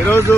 ఈరోజు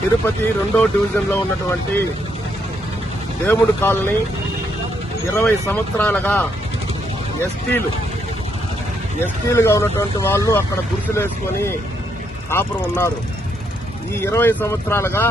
తిరుపతి రెండో డివిజన్లో ఉన్నటువంటి దేవుడు కాలనీ ఇరవై సంవత్సరాలుగా ఎస్టీలు ఎస్టీలుగా ఉన్నటువంటి వాళ్ళు అక్కడ గుర్తులేసుకొని కాపురం ఉన్నారు. ఈ ఇరవై సంవత్సరాలుగా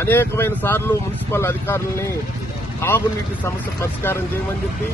అనేకమైన సార్లు మున్సిపల్ అధికారుల్ని తాగునీటి సమస్య పరిష్కారం చేయమని చెప్పి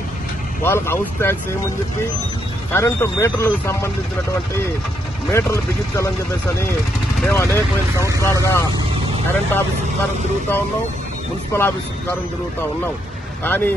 వాళ్ళకు హౌస్ ట్యాక్స్ చేయమని చెప్పి కరెంటు మీటర్లకు సంబంధించినటువంటి మీటర్లు బిగించాలని చెప్పేసి అని మేము అనేకమైన సంవత్సరాలుగా కరెంట్ ఆఫీస్ ప్రకారం తిరుగుతూ ఉన్నాం మున్సిపల్ ఆఫీస్ ప్రకారం తిరుగుతూ ఉన్నాం. కానీ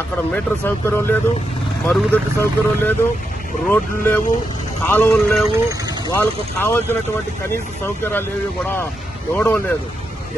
అక్కడ మీటర్ సౌకర్యం లేదు మరుగుదొడ్డి సౌకర్యం లేదు రోడ్లు లేవు కాలువలు లేవు. వాళ్ళకు కావాల్సినటువంటి కనీస సౌకర్యాలు ఏవి కూడా ఇవ్వడం లేదు.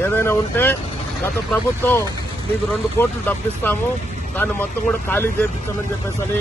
ఏదైనా ఉంటే గత ప్రభుత్వం మీకు రెండు కోట్లు డబ్బిస్తాము దాన్ని మొత్తం కూడా ఖాళీ చేపించమని చెప్పేసి అని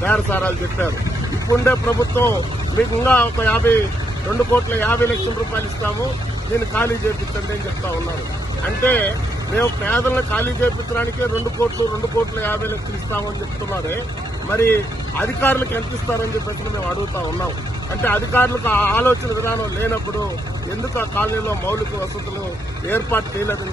బేరసారాలు చెప్పారు. ఇప్పుండే ప్రభుత్వం మీకు ఇంకా ఒక యాభై రెండు కోట్ల యాభై లక్షల రూపాయలు ఇస్తాము. దీన్ని ఖాళీ చేపించండి అని చెప్తా ఉన్నారు. అంటే మేము పేదలను ఖాళీ చేపించడానికి రెండు కోట్లు రెండు కోట్ల యాభై లక్షలు ఇస్తామని చెప్తున్నారే. మరి అధికారులకు ఎంత ఇస్తారని చెప్పేసి మేము అడుగుతా ఉన్నాం. అంటే అధికారులకు ఆ ఆలోచన విధానం లేనప్పుడు ఎందుకు ఆ కాలనీలో మౌలిక వసతులు ఏర్పాటు చేయలేదని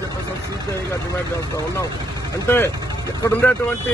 చెప్పేసి సిపిఐగా డిమాండ్ చేస్తూ ఉన్నాం. అంటే ఇక్కడ ఉండేటువంటి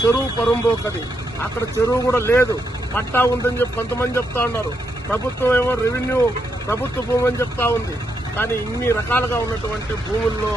చెరువు పరుంబోకది. అక్కడ చెరువు కూడా లేదు. పట్టా ఉందని చెప్పి కొంతమంది చెప్తా ఉన్నారు. ప్రభుత్వం ఏమో రెవెన్యూ ప్రభుత్వ భూమి అని చెప్తా ఉంది. కానీ ఇన్ని రకాలుగా ఉన్నటువంటి భూముల్లో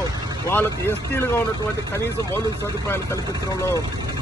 వాళ్ళకి ఎస్టీలుగా ఉన్నటువంటి కనీస మౌలిక సదుపాయాలు కల్పించడంలో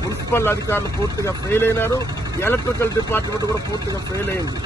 మున్సిపల్ అధికారులు పూర్తిగా ఫెయిల్ అయినారు. ఎలక్ట్రికల్ డిపార్ట్మెంట్ కూడా పూర్తిగా ఫెయిల్ అయింది.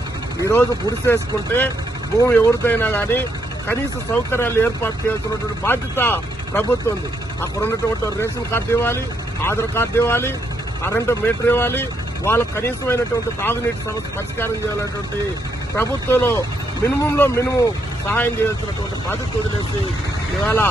ఈరోజు గుడిసేసుకుంటే భూమి ఎవరిదైనా కానీ కనీస సౌకర్యాలు ఏర్పాటు చేయాల్సినటువంటి బాధ్యత ప్రభుత్వం ఉంది అక్కడ ఉన్నటువంటి రేషన్ కార్డు ఇవ్వాలి ఆధార్ కార్డు ఇవ్వాలి కరెంటు మీటర్ ఇవ్వాలి వాళ్ళకు కనీసమైనటువంటి తాగునీటి సమస్య పరిష్కారం చేయాలనేటువంటి ప్రభుత్వంలో మినిమంలో మినిమం సహాయం చేయాల్సినటువంటి బాధ్యత వదిలేసి ఇవాళ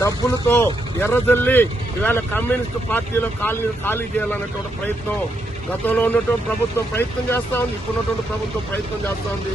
డబ్బులతో ఎర్రజల్లి ఇవాళ కమ్యూనిస్టు పార్టీలో ఖాళీ ఖాళీ చేయాలన్నటువంటి ప్రయత్నం గతంలో ఉన్నటువంటి ప్రభుత్వం ప్రయత్నం చేస్తా ఉంది ఇప్పుడున్నటువంటి ప్రభుత్వం ప్రయత్నం చేస్తా ఉంది.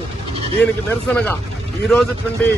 దీనికి నిరసనగా ఈ రోజు నుండి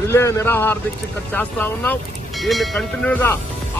రిలే నిరాహార దీక్ష ఇక్కడ చేస్తా ఉన్నాం. దీన్ని కంటిన్యూగా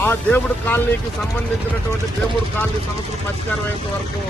ఆ దేవుడు కాలనీకి సంబంధించినటువంటి దేవుడు కాలనీ సమస్యలు పరిష్కారం అయ్యేంత వరకు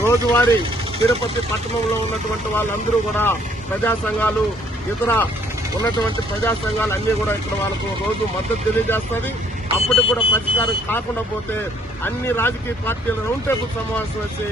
రోజువారీ తిరుపతి పట్టణంలో ఉన్నటువంటి వాళ్ళందరూ కూడా ప్రజా సంఘాలు ఇతర ఉన్నటువంటి ప్రజా సంఘాలు అన్ని కూడా ఇక్కడ వాళ్ళకు రోజు మద్దతు తెలియజేస్తుంది. అప్పటికి కూడా పరిష్కారం కాకుండా పోతే అన్ని రాజకీయ పార్టీల రౌండ్ టేబుల్ సమావేశం వచ్చి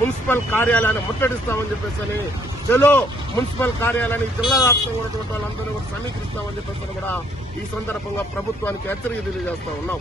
మున్సిపల్ కార్యాలయాన్ని ముట్టడిస్తామని చెప్పేసి అని చలో మున్సిపల్ కార్యాలయానికి జిల్లా వ్యాప్తంగా ఉన్నటువంటి వాళ్ళందరూ కూడా సమీకరిస్తామని చెప్పేసి కూడా ఈ సందర్భంగా ప్రభుత్వానికి హెచ్చరిక తెలియజేస్తా ఉన్నాం.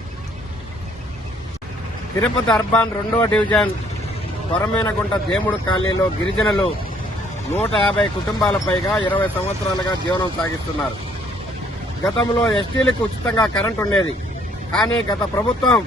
తిరుపతి అర్బాన్ రెండవ డివిజన్ కొరమేనగుంట దేముడు కాలనీలో గిరిజనులు నూట యాభై కుటుంబాల పైగా ఇరవై సంవత్సరాలుగా జీవనం సాగిస్తున్నారు. గతంలో ఎస్టీలకు ఉచితంగా కరెంట్ ఉండేది. కానీ గత ప్రభుత్వం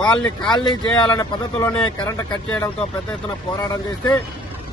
వాళ్ళని ఖాళీ చేయాలనే పద్ధతిలోనే కరెంటు కట్ చేయడంతో పెద్ద ఎత్తున పోరాటం చేస్తే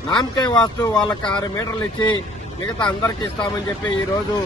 నామకే వాస్తు వాళ్ళకి ఆరు మీటర్లు ఇచ్చి మిగతా అందరికీ ఇస్తామని చెప్పి ఈరోజు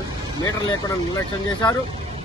మీటర్ లేకుండా నిర్లక్ష్యం చేశారు.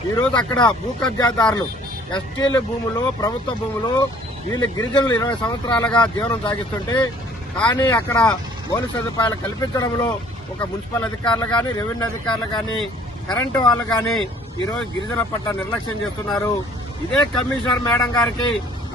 ఈరోజు అక్కడ భూ కబ్జాదారులు ఎస్టీల భూములు ప్రభుత్వ భూములు వీళ్ళు గిరిజనులు ఇరవై సంవత్సరాలుగా జీవనం సాగిస్తుంటే కానీ అక్కడ మౌలిక సదుపాయాలు కల్పించడంలో ఒక మున్సిపల్ అధికారులు కానీ రెవెన్యూ అధికారులు కానీ కరెంటు వాళ్ళు కానీ ఈ రోజు గిరిజన పట్ల నిర్లక్ష్యం చేస్తున్నారు. ఇదే కమిషనర్ మేడం గారికి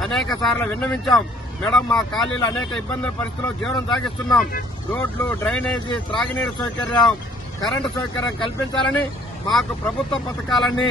అనేక సార్లు విన్నవించాం. మేడం మా ఖాళీలు అనేక ఇబ్బందుల పరిస్థితుల్లో జీవనం సాగిస్తున్నాం. రోడ్లు డ్రైనేజీ త్రాగునీరు సౌకర్యం కరెంటు సౌకర్యం కల్పించాలని మాకు ప్రభుత్వ పథకాలన్నీ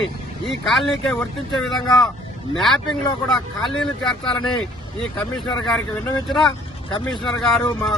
ఈ కాలనీకే వర్తించే విధంగా మ్యాపింగ్లో కూడా ఖాళీలు చేర్చాలని ఈ కమిషనర్ గారికి విన్నవించిన. కమిషనర్ గారు మా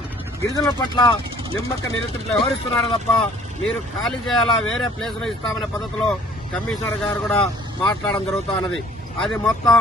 గిరిజనుల పట్ల నిమ్మక నిరుతులు వ్యవహరిస్తున్నారు తప్ప మీరు ఖాళీ చేయాలా వేరే ప్లేసులు ఇస్తామనే పద్ధతిలో కమిషనర్ గారు కూడా మాట్లాడడం జరుగుతున్నది అది మొత్తం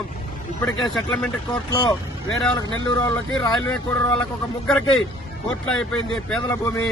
ఇప్పటికే సెటిల్మెంట్ కోర్టులో వేరే వాళ్ళకి నెల్లూరు వాళ్ళకి రైల్వే కూడూరు వాళ్ళకి ఒక ముగ్గురికి కోట్లు అయిపోయింది పేదల భూమి.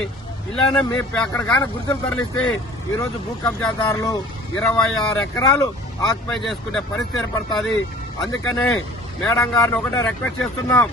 ఇలానే మీ అక్కడ కానీ గుర్తులు తరలిస్తే ఈరోజు భూ కబ్జాదారులు ఇరవై ఆరు ఎకరాలు ఆక్యుపై చేసుకునే పరిస్థితి ఏర్పడుతుంది. అందుకనే మేడం గారిని ఒకటే రిక్వెస్ట్ చేస్తున్నాం.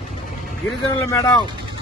గిరిజనుల మేడం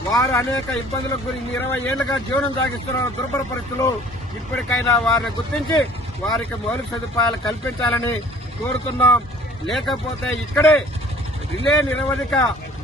వారు అనేక ఇబ్బందులకు గురి ఇరవై ఏళ్ళుగా జీవనం సాగిస్తున్న దుర్భర పరిస్థితులు ఇప్పటికైనా వారిని గుర్తించి వారికి మౌలిక సదుపాయాలు కల్పించాలని కోరుతున్నాం. లేకపోతే ఇక్కడే రిలే నిరవధిక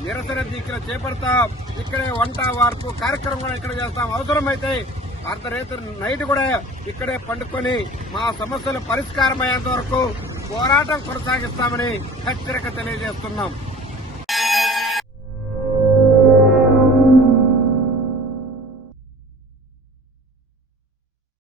నిరసన దీక్షలు చేపడతాం. ఇక్కడే వంట వార్పు కార్యక్రమం కూడా ఇక్కడ చేస్తాం. అవసరమైతే అర్ధరేత్రి నైట్ కూడా ఇక్కడే పండుకొని మా సమస్యలు పరిష్కారం అయ్యేంత వరకు పోరాటం కొనసాగిస్తామని హెచ్చరిక తెలియజేస్తున్నాం.